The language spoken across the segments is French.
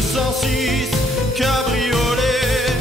206 cabriolet,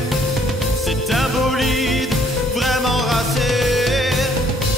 c'est un bolide vraiment racé.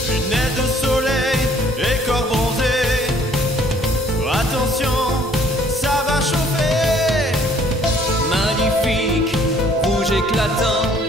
Lunettes de soleil et corps bronzé. Attention, ça va chauffer. Magnifique, rouge éclatant.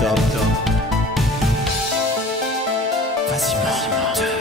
Top, top. Vas-y, monte.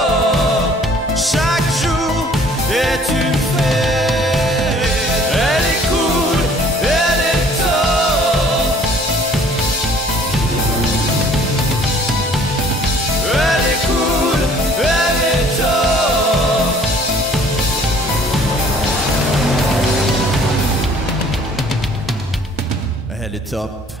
it up.